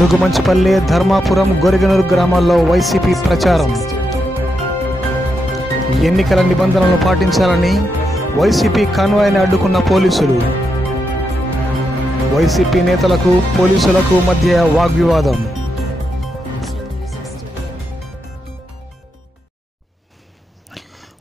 సుగుమంచిపల్లి ధర్మాపురం గొరిగనూరు గ్రామాల్లో వైసీపీ ప్రచారం. ఎన్నికల నిబంధనలను పాటించాలని వైసీపీ కాన్వాయ్ని అడ్డుకున్న పోలీసులు. వైసీపీ నేతలకు పోలీసులకు మధ్య వాగ్వివాదం.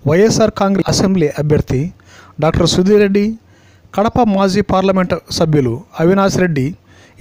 వైఎస్ఆర్ కాంగ్రెస్ అసెంబ్లీ అభ్యర్థి డాక్టర్ సుధీర్ రెడ్డి కడప మాజీ పార్లమెంటు సభ్యులు అవినాష్ రెడ్డి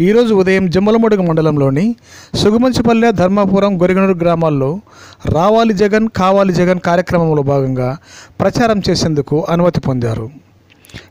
ఈరోజు ఉదయం జమ్మలమడుగు మండలంలోని సుగుమంచిపల్లె ధర్మాపురం గొరిగనూరు గ్రామాల్లో రావాలి జగన్ కావాలి జగన్ కార్యక్రమంలో భాగంగా ప్రచారం చేసేందుకు అనుమతి పొందారు.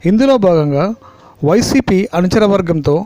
ఇందులో భాగంగా వైసీపీ అనుచరవర్గంతో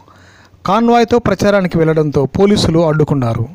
కాన్వాయ్తో ప్రచారానికి వెళ్ళడంతో పోలీసులు అడ్డుకున్నారు.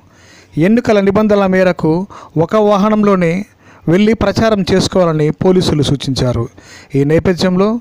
ఎన్నికల నిబంధనల మేరకు ఒక వాహనంలోనే వెళ్ళి ప్రచారం చేసుకోవాలని పోలీసులు సూచించారు. ఈ నేపథ్యంలో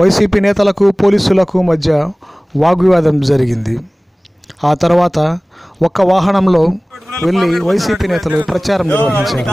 వైసీపీ నేతలకు పోలీసులకు మధ్య వాగ్వివాదం జరిగింది. ఆ తర్వాత ఒక వాహనంలో వెళ్ళి వైసీపీ నేతలు ప్రచారం నిర్వహించారు.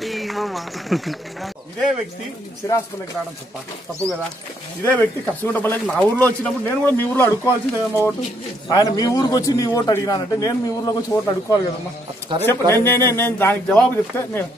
E mamãe. ఇదే వ్యక్తి సిరాస్పల్లికి రావడం చెప్ప తప్పు కదా? ఇదే వ్యక్తి కష్టగుంటపల్లికి నా ఊర్లో వచ్చినప్పుడు నేను కూడా మీ ఊర్లో అడుక్కోవాల్సింది ఏమో ఓటు? ఆయన మీ ఊరికి వచ్చి నీ ఓటు అడిగినానంటే నేను మీ ఊర్లోకి వచ్చి ఓటు అడుక్కోవాలి కదమ్మా చెప్పు నేను నేనే నేను దానికి జవాబు చెప్తే నేను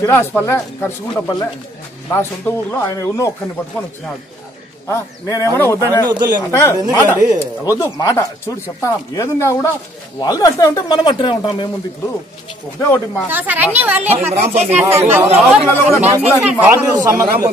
సిరాస్పల్లె కరుచుకుంటపల్లె నా సొంత ఊర్లో ఆయన ఉన్న ఒక్కరిని పట్టుకొని వచ్చినాడు. నేనేమన్నా వద్దు మాట. చూడు చెప్తాను. ఏదున్నా కూడా వాళ్ళు అట్టే ఉంటే మనం అట్టే ఉంటాం. మేముంది ఇప్పుడు? ఒకటే ఒకటి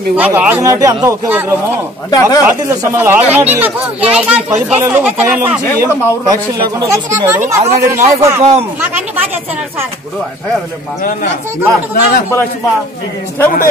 మేము ఆగినాటి అంతా ఒకే ఊరము. అంటే ఆగినాటి పది పల్లెలు ముప్పై ఏళ్ళ నుంచి ఫ్యాక్షన్ లేకుండా చూసుకున్నాడు ఆగినాటి నాయకత్వం. ఇప్పుడు మీకు. ఇష్టం ఉంటే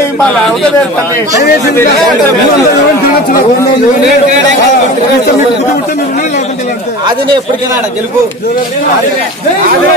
అది నేను ఎప్పటికైనా గెలుపు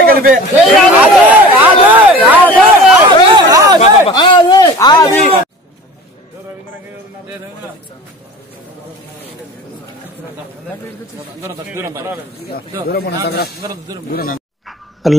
గెలిపే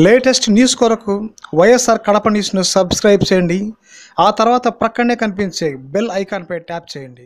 లేటెస్ట్ న్యూస్ కొరకు వైఎస్ఆర్ కడప న్యూస్ను సబ్స్క్రైబ్ చేయండి. ఆ తర్వాత ప్రక్కనే కనిపించే బెల్ ఐకాన్పై ట్యాప్ చేయండి.